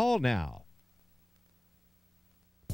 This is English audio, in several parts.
Call now.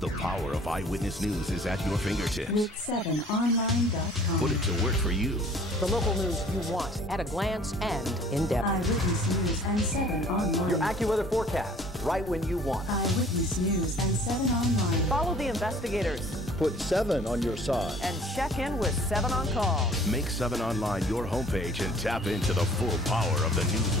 The power of eyewitness news is at your fingertips. With 7online.com. Put it to work for you. The local news you want at a glance and in depth. Eyewitness News and 7 Online. Your AccuWeather forecast, right when you want. Eyewitness News and 7 Online. Follow the investigators Put 7 on your side. and check in with 7 on Call. Make 7 Online your homepage and tap into the full power of the news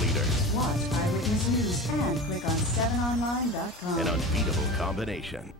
leader. Watch Eyewitness News and click on 7online.com. An unbeatable combination.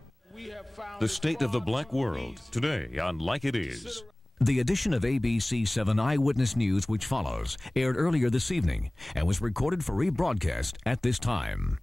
The state of the black world today on Like It Is. The edition of ABC 7 Eyewitness News, which follows, aired earlier this evening and was recorded for rebroadcast at this time.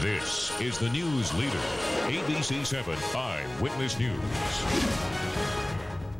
This is the news leader, ABC 7 Eyewitness News.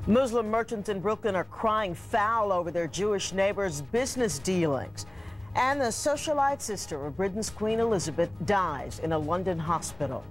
Muslim merchants in Brooklyn are crying foul over their Jewish neighbors' business dealings. And the socialite sister of Britain's Queen Elizabeth dies in a London hospital.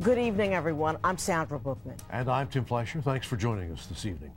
Good evening, everyone. I'm Sandra Bookman. And I'm Tim Fleischer. Thanks for joining us this evening.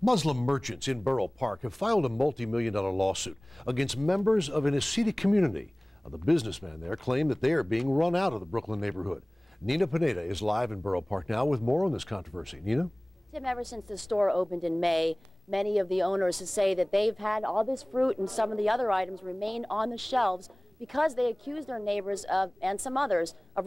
Muslim merchants in Borough Park have filed a multi million dollar lawsuit against members of an Hasidic community. The businessmen there claim that they are being run out of the Brooklyn neighborhood. Nina Pineda is live in Borough Park now with more on this controversy. Nina? Tim, ever since the store opened in May, many of the owners say that they've had all this fruit and some of the other items remain on the shelves because they accuse their neighbors of, and some others of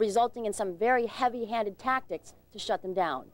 resulting in some very heavy-handed tactics to shut them down.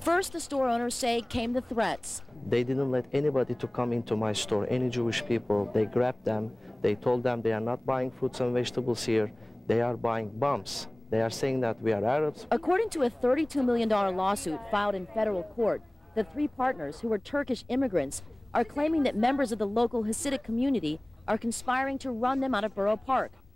First, the store owners say came the threats. They didn't let anybody to come into my store, any Jewish people. They grabbed them. They told them they are not buying fruits and vegetables here. They are buying bombs. They are saying that we are Arabs. According to a $32 million lawsuit filed in federal court, the three partners, who are Turkish immigrants, are claiming that members of the local Hasidic community are conspiring to run them out of Borough Park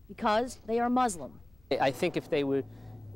because they are Muslim. I think if they were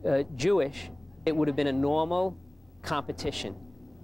uh, Jewish, it would have been a normal competition.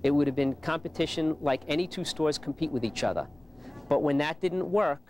It would have been competition like any two stores compete with each other. But when that didn't work,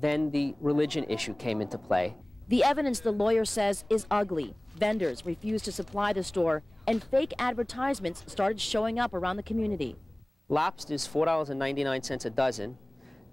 then the religion issue came into play. The evidence, the lawyer says, is ugly. Vendors refused to supply the store, and fake advertisements started showing up around the community. Lobsters, $4.99 a dozen.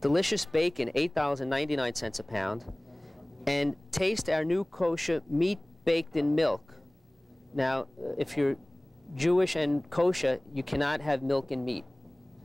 Delicious bacon, $8.99 a pound. And taste our new kosher meat baked in milk. Now, if you're Jewish and kosher, you cannot have milk and meat.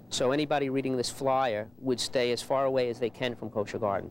So anybody reading this flyer would stay as far away as they can from Kosher Garden.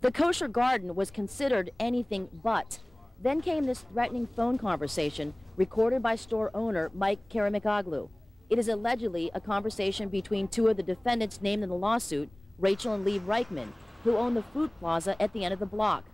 The kosher garden was considered anything but. Then came this threatening phone conversation recorded by store owner Mike Karamikoglu. It is allegedly a conversation between two of the defendants named in the lawsuit, Rachel and Lee Reichman, who own the food plaza at the end of the block.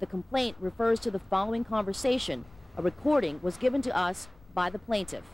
The complaint refers to the following conversation. A recording was given to us by the plaintiff.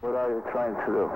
What are you trying to do?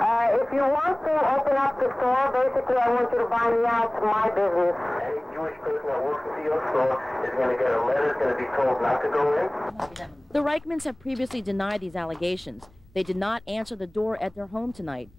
Uh, if you want to open up the store, basically I want you to buy me out my business. Any Jewish person that works at your store is going to get a letter, is going to be told not to go in. The Reichmans have previously denied these allegations. They did not answer the door at their home tonight.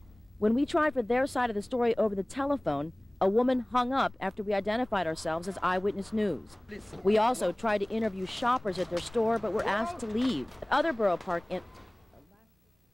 When we tried for their side of the story over the telephone, a woman hung up after we identified ourselves as Eyewitness News. We also tried to interview shoppers at their store, but were asked to leave. Other Borough Park in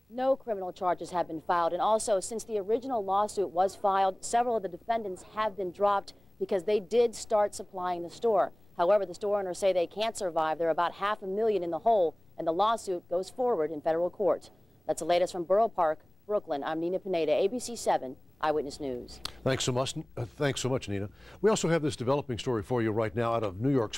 no criminal charges have been filed, and also, since the original lawsuit was filed, several of the defendants have been dropped because they did start supplying the store. However, the store owners say they can't survive. They're about half a million in the hole, and the lawsuit goes forward in federal court. That's the latest from Borough Park, Brooklyn. I'm Nina Pineda, ABC 7 Eyewitness News. Thanks so much. Uh, thanks so much, Nina. We also have this developing story for you right now out of New York's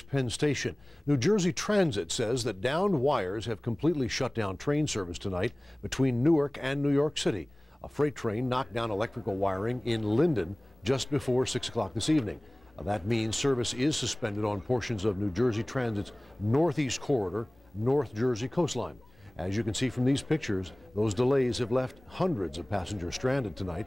Penn Station. New Jersey Transit says that downed wires have completely shut down train service tonight between Newark and New York City. A freight train knocked down electrical wiring in Linden just before 6 o'clock this evening. Uh, that means service is suspended on portions of New Jersey Transit's Northeast Corridor, North Jersey coastline. As you can see from these pictures, those delays have left hundreds of passengers stranded tonight.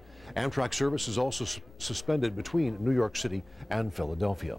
Amtrak service is also su suspended between New York City and Philadelphia.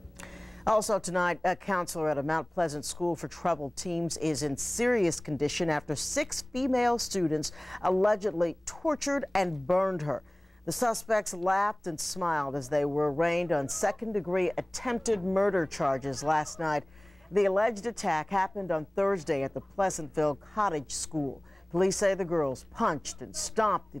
Also tonight, a counselor at a Mount Pleasant School for Troubled Teens is in serious condition after six female students allegedly tortured and burned her. The suspects laughed and smiled as they were arraigned on second-degree attempted murder charges last night. The alleged attack happened on Thursday at the Pleasantville Cottage School. Police say the girls punched and stomped the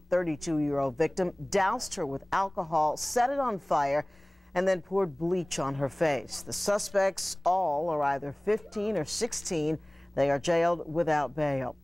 32-year-old victim, doused her with alcohol, set it on fire, and then poured bleach on her face. The suspects all are either 15 or 16. They are jailed without bail.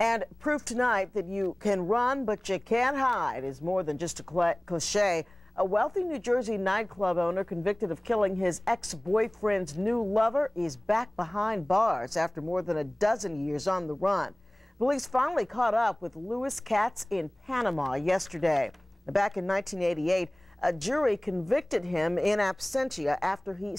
And proof tonight that you can run but you can't hide is more than just a cliche. A wealthy New Jersey nightclub owner convicted of killing his ex-boyfriend's new lover is back behind bars after more than a dozen years on the run. Police finally caught up with Louis Katz in Panama yesterday. Back in 1988, a jury convicted him in absentia after he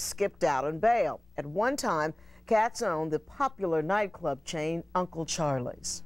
skipped out on bail. At one time, Katz owned the popular nightclub chain Uncle Charlie's.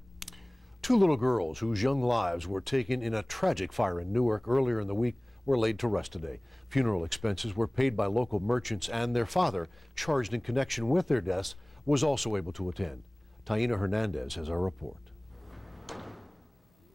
Two little girls whose young lives were taken in a tragic fire in Newark earlier in the week were laid to rest today. Funeral expenses were paid by local merchants and their father, charged in connection with their deaths, was also able to attend. Taina Hernandez has our report.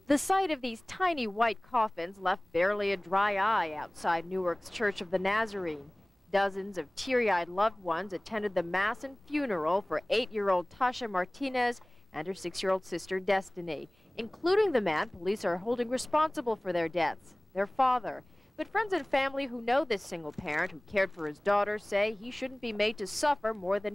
The sight of these tiny white coffins left barely a dry eye outside Newark's Church of the Nazarene. Dozens of teary-eyed loved ones attended the mass and funeral for eight-year-old Tasha Martinez and her six-year-old sister Destiny, including the man police are holding responsible for their deaths, their father. But friends and family who know this single parent who cared for his daughter say he shouldn't be made to suffer more than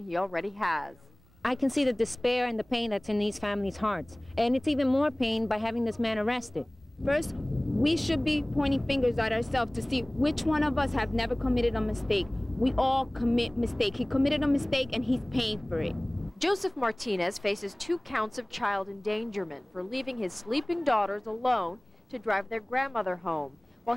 he already has. I can see the despair and the pain that's in these families' hearts. And it's even more pain by having this man arrested. First, we should be pointing fingers at ourselves to see which one of us have never committed a mistake. We all commit mistake. He committed a mistake and he's paying for it. Joseph Martinez faces two counts of child endangerment for leaving his sleeping daughters alone to drive their grandmother home. While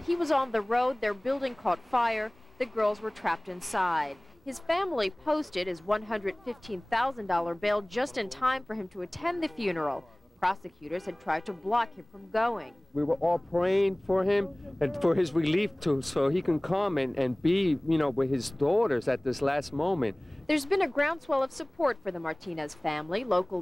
he was on the road, their building caught fire. The girls were trapped inside. His family posted his $115,000 bail just in time for him to attend the funeral. Prosecutors had tried to block him from going. We were all praying for him and for his relief too, so he can come and, and be, you know, with his daughters at this last moment. There's been a groundswell of support for the Martinez family. Local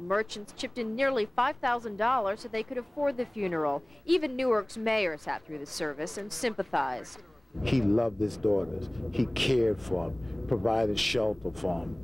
merchants chipped in nearly $5,000 so they could afford the funeral. Even Newark's mayor sat through the service and sympathized. He loved his daughters. He cared for them, provided shelter for them.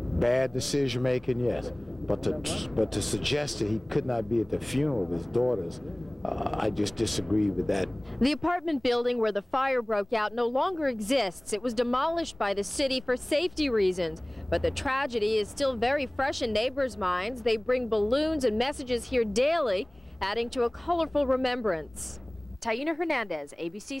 Bad decision making, yes. But to, but to suggest that he could not be at the funeral of his daughters, uh, I just disagree with that. The apartment building where the fire broke out no longer exists. It was demolished by the city for safety reasons. But the tragedy is still very fresh in neighbors' minds. They bring balloons and messages here daily, adding to a colorful remembrance. Taina Hernandez, ABC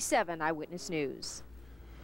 7 Eyewitness News.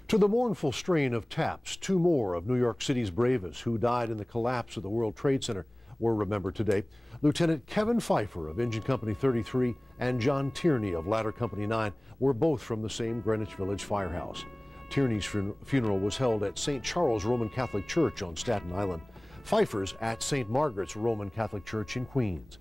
To the mournful strain of taps, two more of New York City's bravest who died in the collapse of the World Trade Center were remembered today. Lieutenant Kevin Pfeiffer of Engine Company 33 and John Tierney of Ladder Company 9 were both from the same Greenwich Village firehouse. Tierney's fun funeral was held at St. Charles Roman Catholic Church on Staten Island. Pfeiffer's at St. Margaret's Roman Catholic Church in Queens.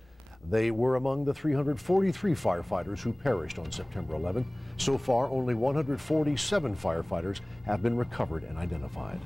They were among the 343 firefighters who perished on September 11. So far, only 147 firefighters have been recovered and identified.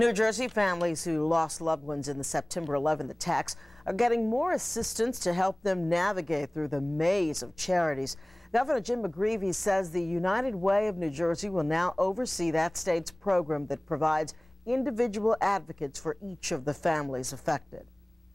New Jersey families who lost loved ones in the September 11 attacks are getting more assistance to help them navigate through the maze of charities. Governor Jim McGreevey says the United Way of New Jersey will now oversee that state's program that provides individual advocates for each of the families affected.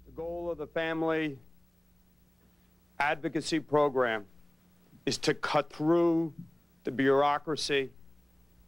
The goal of the family advocacy program is to cut through the bureaucracy,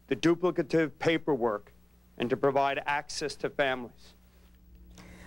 the duplicative paperwork, and to provide access to families.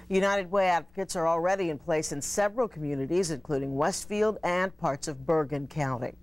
United Way advocates are already in place in several communities, including Westfield and parts of Bergen County.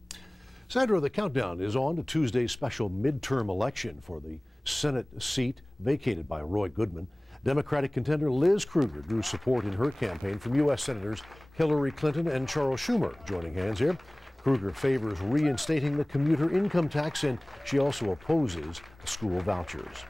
Sandra, the countdown is on to Tuesday's special midterm election for the Senate seat vacated by Roy Goodman. Democratic contender Liz Krueger drew support in her campaign from U.S. Senators Hillary Clinton and Charles Schumer joining hands here. Krueger favors reinstating the commuter income tax, and she also opposes school vouchers.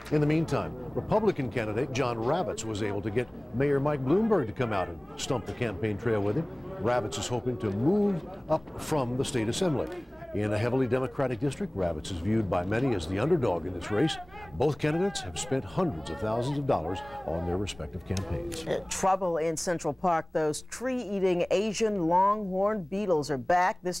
In the meantime, Republican candidate John Ravitz was able to get Mayor Mike Bloomberg to come out and stump the campaign trail with him. Ravitz is hoping to move up from the state assembly. In a heavily Democratic district, Ravitz is viewed by many as the underdog in this race. Both candidates have spent hundreds of thousands of dollars on their respective campaigns. Uh, trouble in Central Park. Those tree-eating Asian longhorn beetles are back. This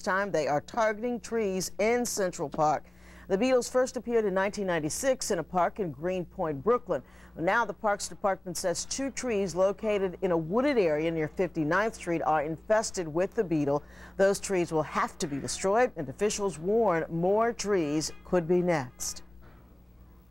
time they are targeting trees in Central Park. The beetles first appeared in 1996 in a park in Greenpoint, Brooklyn. Now the Parks Department says two trees located in a wooded area near 59th Street are infested with the beetle. Those trees will have to be destroyed, and officials warn more trees could be next.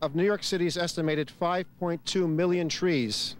Of New York City's estimated 5.2 million trees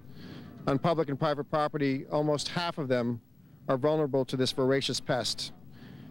on public and private property, almost half of them are vulnerable to this voracious pest.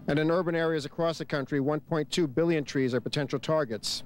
And in urban areas across the country, 1.2 billion trees are potential targets.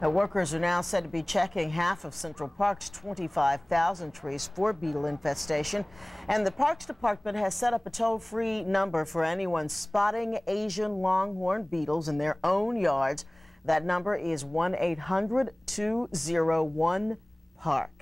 Now, workers are now said to be checking half of Central Park's 25,000 trees for beetle infestation. And the Parks Department has set up a toll-free number for anyone spotting Asian longhorn beetles in their own yards. That number is 1-800-201-PARK.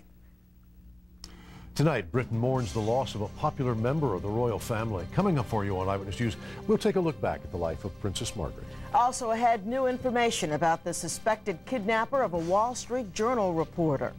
Tonight, Britain mourns the loss of a popular member of the royal family. Coming up for you on Eyewitness News, we'll take a look back at the life of Princess Margaret. Also ahead, new information about the suspected kidnapper of a Wall Street Journal reporter.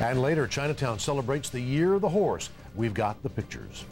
And later, Chinatown celebrates the Year of the Horse. We've got the pictures.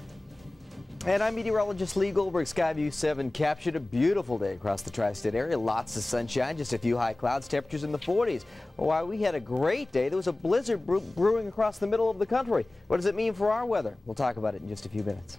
And I'm meteorologist Lee Goldberg. Skyview 7 captured a beautiful day across the tri-state area. Lots of sunshine, just a few high clouds, temperatures in the 40s. While we had a great day, there was a blizzard brewing across the middle of the country. What does it mean for our weather? We'll talk about it in just a few minutes.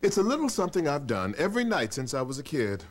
It's a little something I've done every night since I was a kid.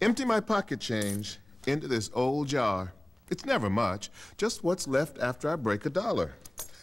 Empty my pocket change into this old jar. It's never much, just what's left after I break a dollar.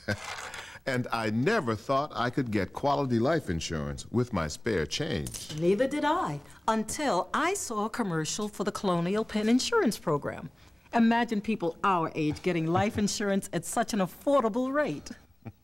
And I never thought I could get quality life insurance with my spare change. Neither did I, until I saw a commercial for the Colonial Penn Insurance Program. Imagine people our age getting life insurance at such an affordable rate.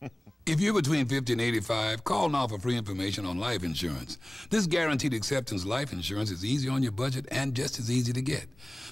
If you're between 50 and 85, call now for free information on life insurance. This guaranteed acceptance life insurance is easy on your budget and just as easy to get.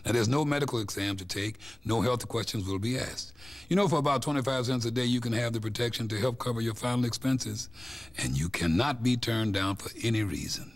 Now, there's no medical exam to take, no health questions will be asked. You know, for about 25 cents a day, you can have the protection to help cover your final expenses, and you cannot be turned down for any reason.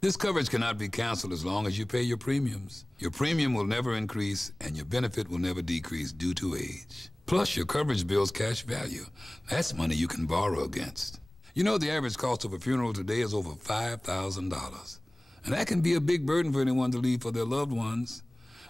This coverage cannot be canceled as long as you pay your premiums. Your premium will never increase, and your benefit will never decrease due to age. Plus, your coverage bill's cash value. That's money you can borrow against. You know, the average cost of a funeral today is over $5,000. And that can be a big burden for anyone to leave for their loved ones.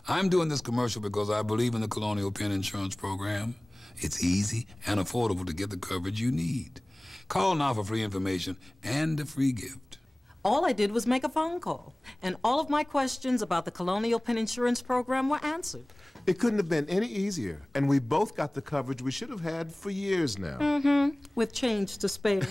I'm doing this commercial because I believe in the Colonial Penn Insurance Program. It's easy and affordable to get the coverage you need. Call now for free information and a free gift. All I did was make a phone call, and all of my questions about the Colonial Penn Insurance Program were answered. It couldn't have been any easier, and we both got the coverage we should have had for years now. Mm-hmm, with change to spare.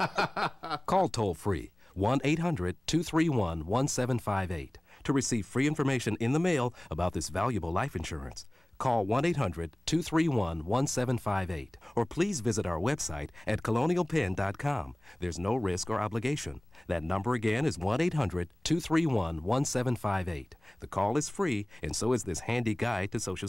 Call toll free 1 800 231 1758 to receive free information in the mail about this valuable life insurance. Call 1 800 231 1758 or please visit our website at colonialpenn.com. There's no risk or obligation. That number again is 1 800 231 1758. The call is free, and so is this handy guide to Social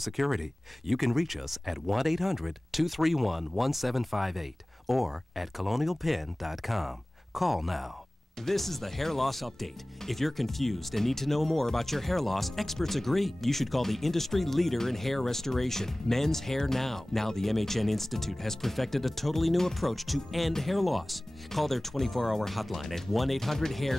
Security. You can reach us at 1 800 231 1758 or at colonialpenn.com. Call now. This is the Hair Loss Update. If you're confused and need to know more about your hair loss, experts agree you should call the industry leader in hair restoration, Men's Hair Now. Now, the MHN Institute has perfected a totally new approach to end hair loss. Call their 24 hour hotline at 1 800 HAIR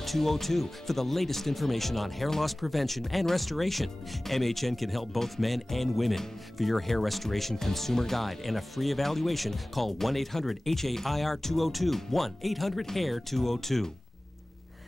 202 for the latest information on hair loss prevention and restoration. MHN can help both men and women. For your hair restoration consumer guide and a free evaluation, call 1 800 HAIR 202. 1 800 HAIR 202.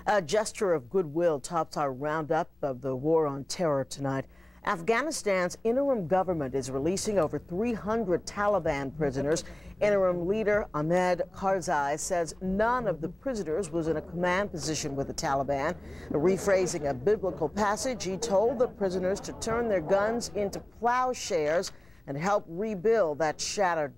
A gesture of goodwill tops our roundup of the war on terror tonight. Afghanistan's interim government is releasing over 300 Taliban prisoners. Interim leader Hamid Karzai says none of the prisoners was in a command position with the Taliban. Rephrasing a biblical passage, he told the prisoners to turn their guns into plowshares and help rebuild that shattered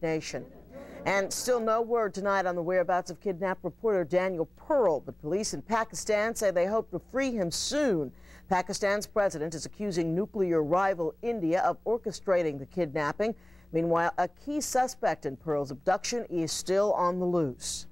nation. And still no word tonight on the whereabouts of kidnapped reporter Daniel Pearl, but police in Pakistan say they hope to free him soon. Pakistan's president is accusing nuclear rival India of orchestrating the kidnapping. Meanwhile, a key suspect in Pearl's abduction is still on the loose.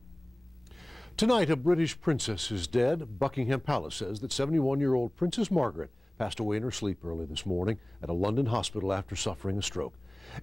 Tonight, a British princess is dead. Buckingham Palace says that 71-year-old Princess Margaret passed away in her sleep early this morning at a London hospital after suffering a stroke.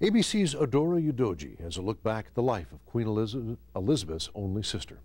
ABC's Adora Udoji has a look back at the life of Queen Elizabeth, Elizabeth's only sister.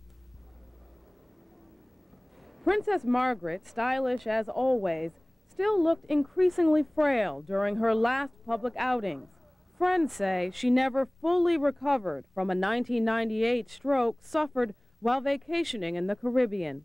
Princess Margaret, stylish as always, still looked increasingly frail during her last public outings. Friends say she never fully recovered from a 1998 stroke suffered while vacationing in the Caribbean.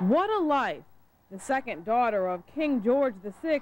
What a life! The second daughter of King George VI,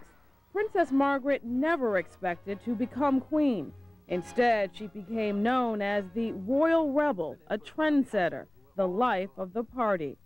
Princess Margaret never expected to become queen. Instead, she became known as the Royal Rebel, a trendsetter, the life of the party.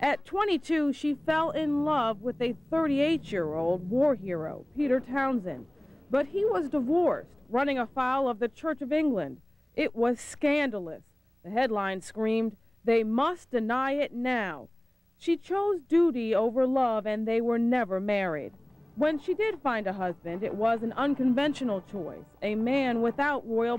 At 22, she fell in love with a 38-year-old war hero, Peter Townsend. But he was divorced, running afoul of the Church of England. It was scandalous. The headline screamed, they must deny it now. She chose duty over love, and they were never married. When she did find a husband, it was an unconventional choice, a man without royal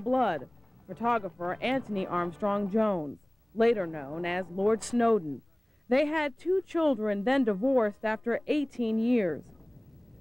blood, photographer Anthony Armstrong Jones, later known as Lord Snowdon. They had two children, then divorced after 18 years.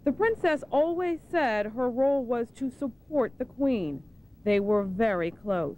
The princess always said her role was to support the queen. They were very close.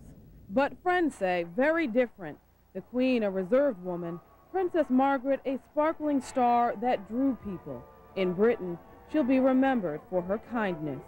But friends say very different. The queen, a reserved woman, Princess Margaret, a sparkling star that drew people. In Britain, She'll be remembered for her kindness.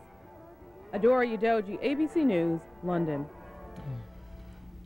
Adora Udoji, ABC News, London.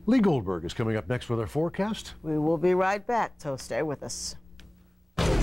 Lee Goldberg is coming up next with our forecast. We will be right back, so stay with us.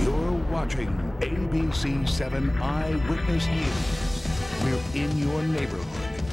You're watching ABC 7 Eyewitness News. We're in your neighborhood,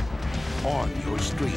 on your street.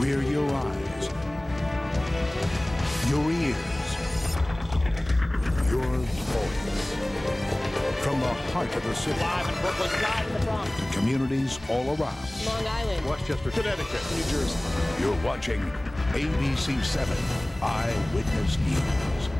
We're your eyes, your ears, your voice. From the heart of the city. Live in Brooklyn, live in the Bronx. Communities all around. Long Island. Westchester, Connecticut, New Jersey. You're watching ABC 7 Eyewitness News.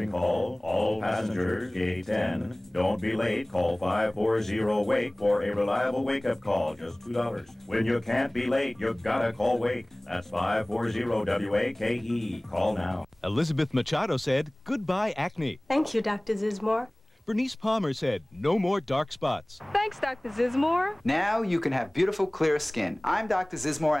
Boarding call. All passengers, gate 10. Don't be late. Call 540-WAKE for a reliable wake-up call. Just $2. When you can't be late, you gotta call WAKE. That's 540-WAKE. Call now. Elizabeth Machado said, goodbye acne. Thank you, Dr. Zismore. Bernice Palmer said, no more dark spots. Thanks, Dr. Zismore. Now you can have beautiful, clear skin. I'm Dr. Zismore,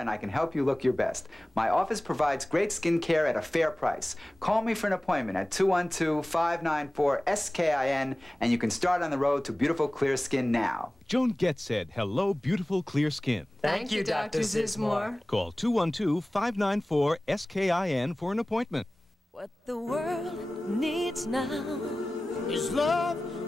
and I can help you look your best. My office provides great skin care at a fair price. Call me for an appointment at 212-594-SKIN, and you can start on the road to beautiful, clear skin now. Joan Getz said, hello, beautiful, clear skin. Thank you, Dr. Zismore. Call 212-594-SKIN for an appointment. What the world needs now is love,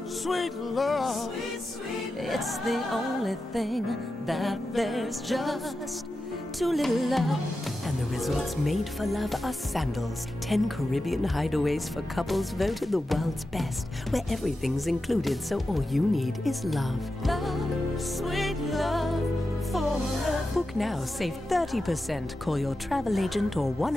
sweet love. Sweet, sweet love. It's the only thing that there's just too little love. And the resorts made for love are Sandals. Ten Caribbean hideaways for couples voted the world's best, where everything's included, so all you need is love. Love, sweet love for love. Book now, save 30%. Call your travel agent or 1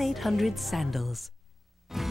800 Sandals.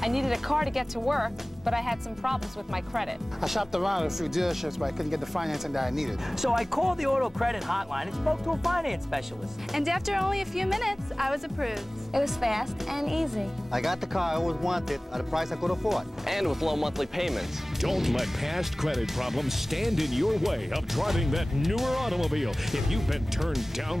I needed a car to get to work, but I had some problems with my credit. I shopped around a few dealerships, but I couldn't get the financing that I needed. So I called the auto credit hotline and spoke to a finance specialist. And after only a few minutes, I was approved. It was fast and easy. I got the car I always wanted at a price I could afford. And with low monthly payments. Don't let past credit problems stand in your way of driving that newer automobile. If you've been turned down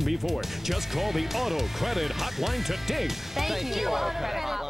before, just call the Auto Credit Hotline today. Thank, Thank you, you, Auto Credit Hotline.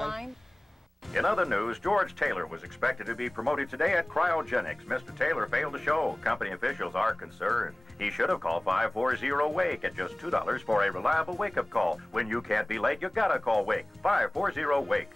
In other news, George Taylor was expected to be promoted today at cryogenics. Mr. Taylor failed to show. Company officials are concerned. He should have called 540-WAKE at just $2 for a reliable wake-up call. When you can't be late, you gotta call WAKE. 540-WAKE.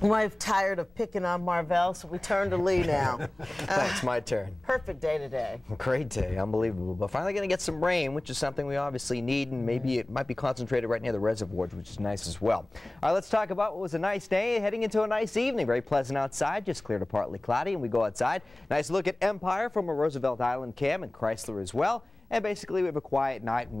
Wife tired of picking on Marvell, so we turn to Lee now. Uh, it's my turn. Perfect day today. Great day, unbelievable. But finally going to get some rain, which is something we obviously need, and maybe it might be concentrated right near the reservoirs, which is nice as well. All right, let's talk about what was a nice day, heading into a nice evening. Very pleasant outside, just clear to partly cloudy, and we go outside. Nice look at Empire from a Roosevelt Island cam and Chrysler as well. And basically, we have a quiet night and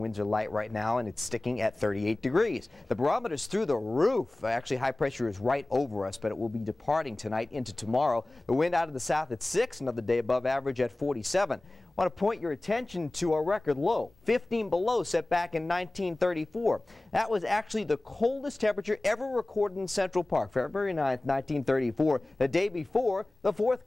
winds are light right now, and it's sticking at 38 degrees. The barometer is through the roof. Actually, high pressure is right over us, but it will be departing tonight into tomorrow. The wind out of the south at 6, another day above average at 47. I want to point your attention to our record low, 15 below set back in 1934. That was actually the coldest temperature ever recorded in Central Park, February 9th, 1934, the day before the fourth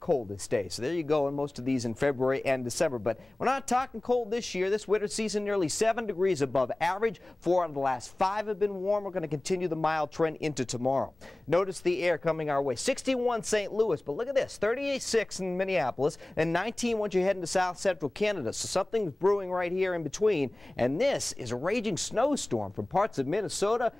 coldest day. So there you go, and most of these in February and December. But we're not talking cold this year. This winter season nearly 7 degrees above average. Four out of the last five have been warm. We're going to continue the mild trend into tomorrow. Notice the air coming our way. 61 St. Louis, but look at this, 38.6 in Minneapolis, and 19 once you head into South Central Canada. So something's brewing right here in between. And this is a raging snowstorm from parts of Minnesota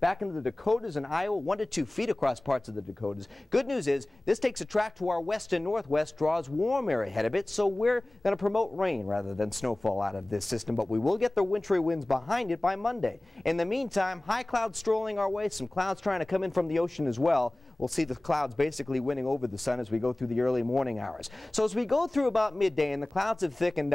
back into the Dakotas and Iowa, one to two feet across parts of the Dakotas. Good news is this takes a track to our west and northwest, draws warm air ahead of it, so we're going to promote rain rather than snowfall out of this system, but we will get the wintry winds behind it by Monday. In the meantime, high clouds strolling our way, some clouds trying to come in from the ocean as well. We'll see the clouds basically winning over the sun as we go through the early morning hours. So as we go through about midday and the clouds have thickened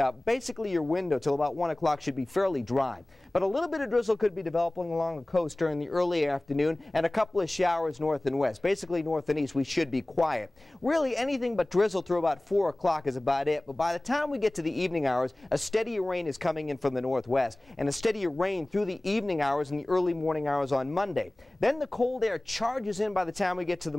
up, basically your window till about 1 o'clock should be fairly dry. But a little bit of drizzle could be developing along the coast during the early afternoon and a couple of showers north and west. Basically north and east we should be quiet. Really anything but drizzle through about 4 o'clock is about it. But by the time we get to the evening hours, a steadier rain is coming in from the northwest and a steadier rain through the evening hours and the early morning hours on Monday. Then the cold air charges in by the time we get to the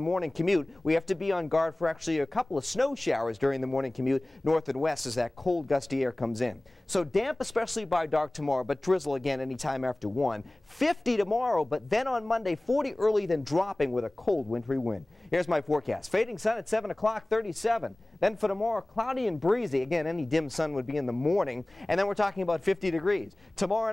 morning commute. We have to be on guard for actually a couple of snow showers during the morning commute north and west as that cold gusty air comes in. So damp especially by dark tomorrow, but drizzle again anytime after 1. 50 tomorrow, but then on Monday 40 early, then dropping with a cold wintry wind. Here's my forecast. Fading sun at 7 o'clock, 37. Then for tomorrow, cloudy and breezy. Again, any dim sun would be in the morning. And then we're talking about 50 degrees. Tomorrow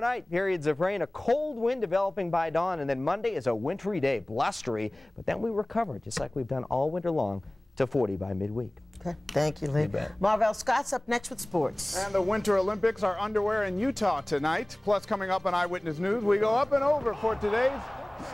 night, periods of rain, a cold wind developing by dawn. And then Monday is a wintry day, blustery. But then we recover, just like we've done all winter long, to 40 by midweek. Okay, thank you, Lee. Marvell Scott's up next with sports. And the Winter Olympics are underway in Utah tonight. Plus, coming up on Eyewitness News, we go up and over for today's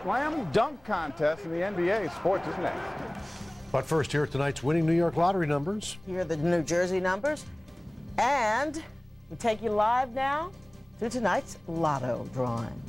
slam dunk contest in the NBA. Sports is next. But first, here are tonight's winning New York lottery numbers. Here are the New Jersey numbers. And we take you live now to tonight's lotto drawing.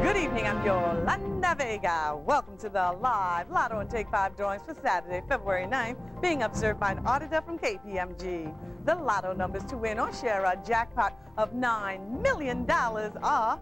Good evening, I'm Yolanda Vega. Welcome to the live Lotto and Take 5 drawings for Saturday, February 9th, being observed by an auditor from KPMG. The Lotto numbers to win or share a jackpot of $9 million are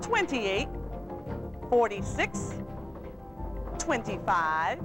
28, 46, 25,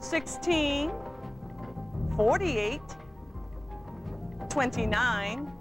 16, 48, 29,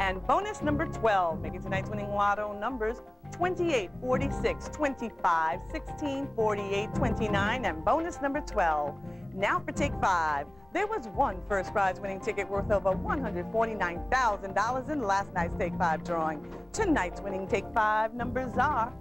and bonus number 12, making tonight's winning lotto numbers 28, 46, 25, 16, 48, 29, and bonus number 12. Now for take five. There was one first prize winning ticket worth over $149,000 in last night's Take 5 drawing. Tonight's winning Take 5 numbers are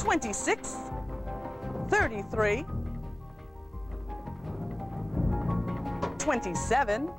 26, 33, 27,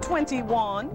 21,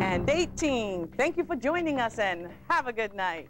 and 18. Thank you for joining us and have a good night.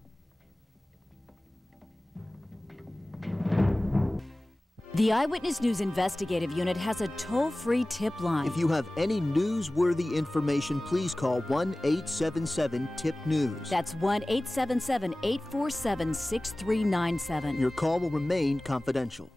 The Eyewitness News Investigative Unit has a toll free tip line. If you have any newsworthy information, please call 1 877 TIP News. That's 1 877 847 6397. Your call will remain confidential.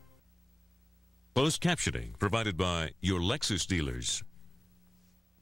Closed captioning provided by your Lexus dealers.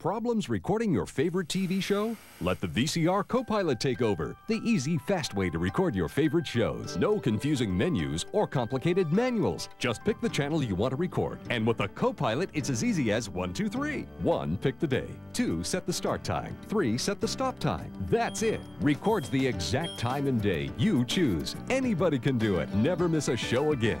Problems recording your favorite TV show? Let the VCR Copilot take over. The easy, fast way to record your favorite shows. No confusing menus or complicated manuals. Just pick the channel you want to record. And with the Copilot, it's as easy as one, two, three. One, pick the day. Two, set the start time. Three, set the stop time. That's it. Records the exact time and day you choose. Anybody can do it. Never miss a show again.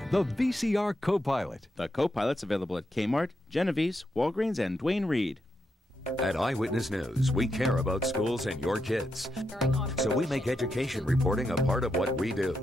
The VCR Copilot. The Copilot's available at Kmart, Genovese, Walgreens, and Duane Reade. At Eyewitness News, we care about schools and your kids. So we make education reporting a part of what we do.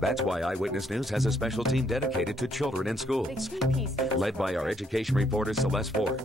That's why Eyewitness News has a special team dedicated to children in schools, led by our education reporter Celeste Ford.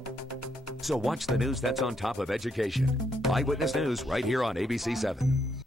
So watch the news that's on top of education. Eyewitness News right here on ABC 7.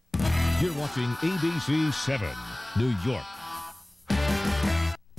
You're watching ABC 7, New York.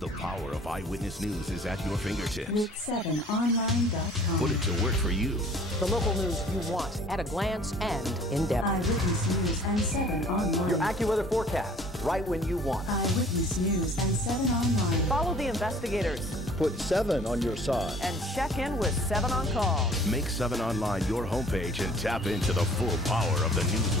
The power of Eyewitness News is at your fingertips. With 7online.com. Put it to work for you. The local news you want at a glance and in depth. Eyewitness News and 7 Online. Your AccuWeather forecast, right when you want. Eyewitness News and 7 Online. Follow the investigators. Put 7 on your side. And check in with 7 on Call. Make 7 Online your homepage and tap into the full power of the news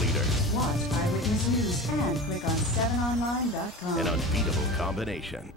leader. Watch Eyewitness News and click on 7online.com. An unbeatable combination.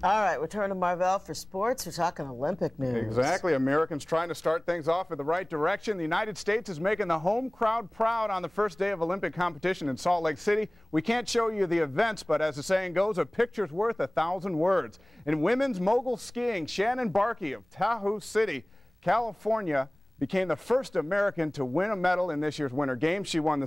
All right, we return to Marvell for sports. We're talking Olympic news. Exactly. Americans trying to start things off in the right direction. The United States is making the home crowd proud on the first day of Olympic competition in Salt Lake City. We can't show you the events, but as the saying goes, a picture's worth a thousand words. In women's mogul skiing, Shannon Bahrke of Tahoe City, California, became the first American to win a medal in this year's Winter Games. She won the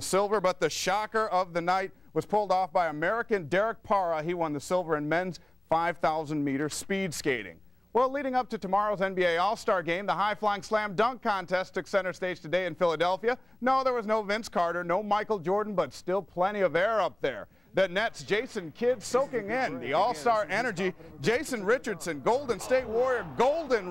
silver, but the shocker of the night was pulled off by American Derek Parra. He won the silver in men's 5,000 meter speed skating. Well, leading up to tomorrow's NBA All-Star game, the high-flying slam dunk contest took center stage today in Philadelphia. No, there was no Vince Carter, no Michael Jordan, but still plenty of air up there. The Nets' Jason Kidd soaking in the All-Star energy. Jason Richardson, Golden State Warrior, golden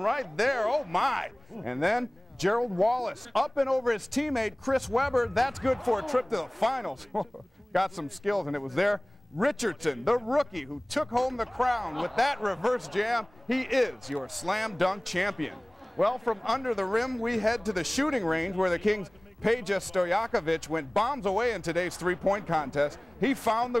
right there. Oh, my. And then Gerald Wallace up and over his teammate Chris Webber. That's good for a trip to the finals. Got some skills, and it was there Richardson, the rookie who took home the crown with that reverse jam, he is your slam dunk champion. Well, from under the rim, we head to the shooting range where the Kings' Peja Stojakovic went bombs away in today's three-point contest. He found the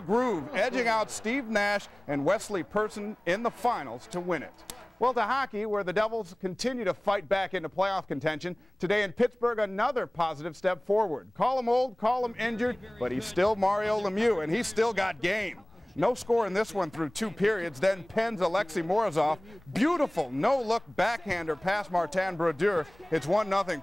groove, edging out Steve Nash and Wesley Person in the finals to win it. Well, to hockey, where the Devils continue to fight back into playoff contention. Today in Pittsburgh, another positive step forward. Call him old, call him injured, but he's still Mario Lemieux, and he's still got game. No score in this one through two periods. Then Penn's Alexei Morozov. Beautiful no-look backhander past Martin Brodeur. It's 1-0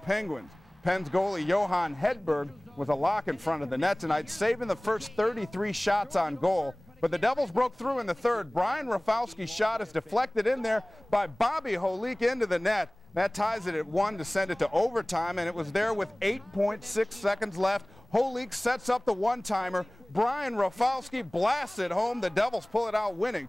Penguins. Penn's goalie Johan Hedberg was a lock in front of the net tonight, saving the first 33 shots on goal. But the Devils broke through in the third. Brian Rafalski's shot is deflected in there by Bobby Holik into the net. That ties it at one to send it to overtime, and it was there with 8.6 seconds left. Holik sets up the one-timer. Brian Rafalski blasts it home. The Devils pull it out, winning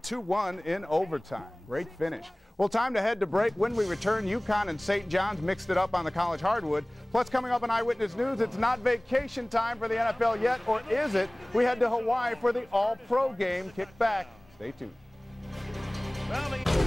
2-1 in overtime. Great finish. Well, time to head to break. When we return, UConn and St. John's mixed it up on the college hardwood. Plus, coming up on Eyewitness News, it's not vacation time for the NFL yet, or is it? We head to Hawaii for the All-Pro game. Kick back. Stay tuned.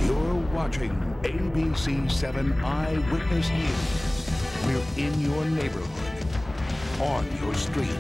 You're watching ABC 7 Eyewitness News. We're in your neighborhood, on your street.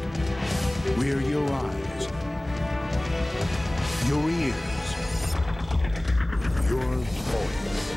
We're your eyes, your ears, your voice.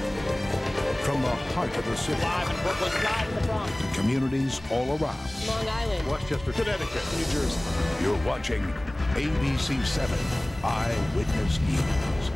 From the heart of the city Live in Brooklyn, live in the Bronx. to communities all around. Long Island. Westchester, Connecticut, New Jersey. You're watching ABC 7 Eyewitness News.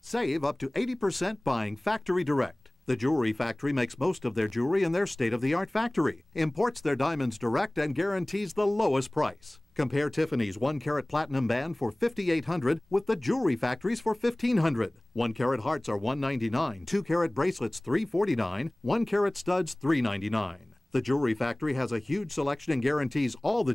Save up to 80% buying Factory Direct. The Jewelry Factory makes most of their jewelry in their state-of-the-art factory, imports their diamonds direct, and guarantees the lowest price. Compare Tiffany's 1-carat platinum band for 5,800 with the Jewelry Factory's for 1,500. 1-carat hearts are 199, 2-carat bracelets 349, 1-carat studs 399. The Jewelry Factory has a huge selection and guarantees all the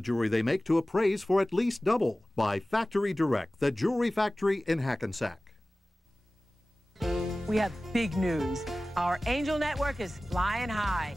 jewelry they make to appraise for at least double. Buy Factory Direct, the Jewelry Factory in Hackensack. We have big news. Our Angel Network is flying high.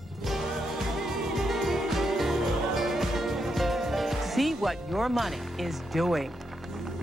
See what your money is doing.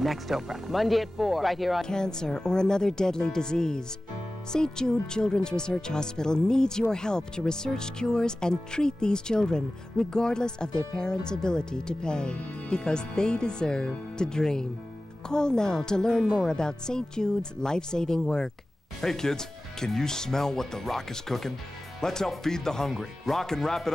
Next, Oprah. Monday at 4, right here on Cancer or another deadly disease. St. Jude Children's Research Hospital needs your help to research cures and treat these children, regardless of their parents' ability to pay, because they deserve to dream. Call now to learn more about St. Jude's life-saving work. Hey kids, can you smell what The Rock is cooking? Let's help feed the hungry. Rock and Wrap It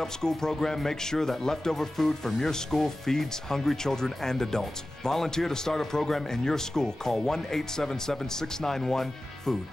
Up School program makes sure that leftover food from your school feeds hungry children and adults. Volunteer to start a program in your school. Call 1 877 691 FOOD.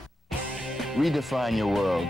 Redefine your world.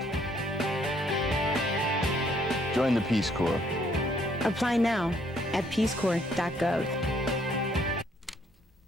Join the Peace Corps. Apply now at peacecorps.gov.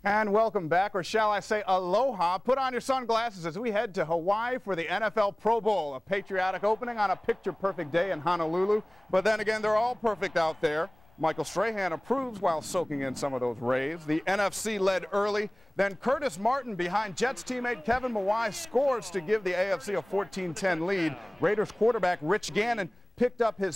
And welcome back, or shall I say aloha. Put on your sunglasses as we head to Hawaii for the NFL Pro Bowl, a patriotic opening on a picture-perfect day in Honolulu. But then again, they're all perfect out there. Michael Strahan approves while soaking in some of those rays. The NFC led early. Then Curtis Martin behind Jets teammate Kevin Mawae scores to give the AFC a 14-10 lead. Raiders quarterback Rich Gannon picked up his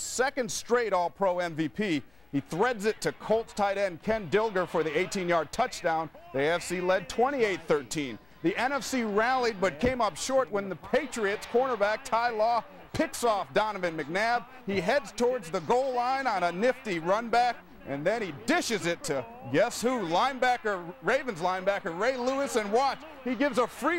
second straight All-Pro MVP. He threads it to Colts tight end Ken Dilger for the 18-yard touchdown. The AFC led 28-13. The NFC rallied but came up short when the Patriots cornerback Ty Law picks off Donovan McNabb. He heads towards the goal line on a nifty run back, and then he dishes it to guess who? Linebacker, Ravens linebacker Ray Lewis, and watch, he gives a free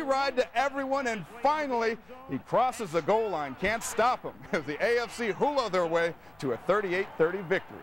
ride to everyone, and finally he crosses the goal line. Can't stop him as the AFC hula their way to a 38-30 victory.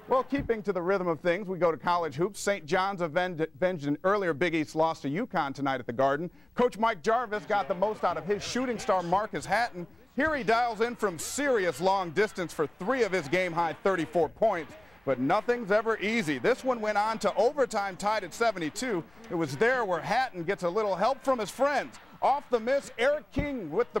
Well, keeping to the rhythm of things, we go to college hoops. St. John's avenged an earlier Big East loss to UConn tonight at the Garden. Coach Mike Jarvis got the most out of his shooting star Marcus Hatten here he dials in from serious long distance for three of his game-high 34 points. But nothing's ever easy. This one went on to overtime tied at 72. It was there where Hatten gets a little help from his friends. Off the miss, Eric King with the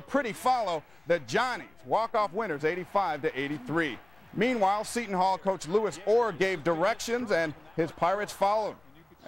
pretty follow. The Johnnies walk-off winners 85 to 83. Meanwhile, Seton Hall coach Louis Orr gave directions and his Pirates followed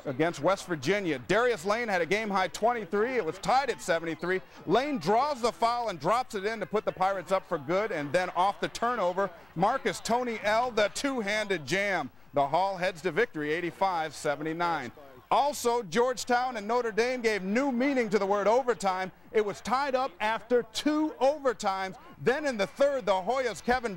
against West Virginia. Darius Lane had a game-high 23. It was tied at 73. Lane draws the foul and drops it in to put the Pirates up for good, and then off the turnover, Marcus Toney-El, the two-handed jam. The Hall heads to victory 85-79. Also, Georgetown and Notre Dame gave new meaning to the word overtime. It was tied up after two overtimes. Then in the third, the Hoyas' Kevin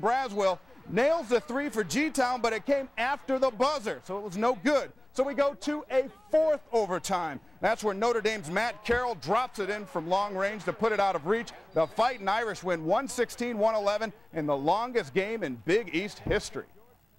Braswell nails the three for G-Town, but it came after the buzzer, so it was no good. So we go to a fourth overtime. That's where Notre Dame's Matt Carroll drops it in from long range to put it out of reach. The Fighting Irish win 116-111 in the longest game in Big East history.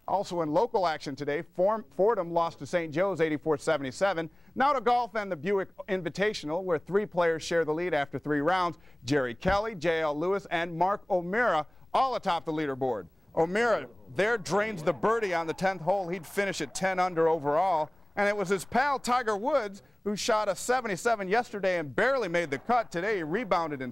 Also in local action today, Fordham lost to St. Joe's 84-77. Now to golf and the Buick Invitational, where three players share the lead after three rounds. Jerry Kelly, J.L. Lewis, and Mark O'Meara all atop the leaderboard. O'Meara there drains the birdie on the 10th hole. He'd finish at 10 under overall. And it was his pal Tiger Woods who shot a 77 yesterday and barely made the cut. Today he rebounded in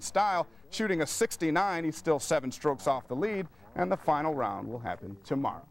style, shooting a 69. He's still seven strokes off the lead. And the final round will happen tomorrow.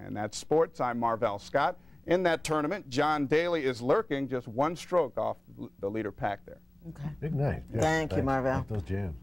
And that's sports. I'm Marvell Scott. In that tournament, John Daly is lurking just one stroke off the leader pack there. Okay. Big night. Yeah, Thank you, Marvell. those jams.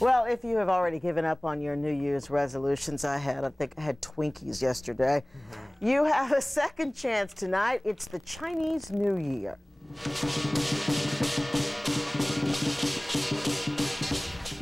Well, if you have already given up on your New Year's resolutions, I had, I think I had Twinkies yesterday. Mm -hmm. You have a second chance tonight. It's the Chinese New Year.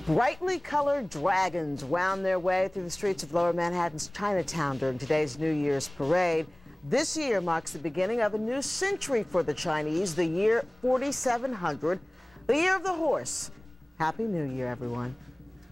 Brightly colored dragons wound their way through the streets of lower Manhattan's Chinatown during today's New Year's parade. This year marks the beginning of a new century for the Chinese, the year 4700, the year of the horse. Happy New Year, everyone.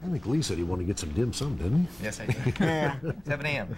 I think Lee said he wanted to get some dim sum, didn't he? Yes, I did. yeah. 7 a.m.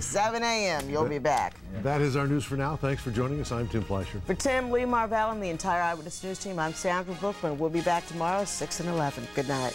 7 a.m. You'll be back. That is our news for now. Thanks for joining us. I'm Tim Fleischer. For Tim, Lee Marvell, and the entire Eyewitness News team, I'm Sandra Bookman. We'll be back tomorrow, 6 and 11. Good night.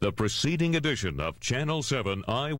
The preceding edition of Channel 7 Eye.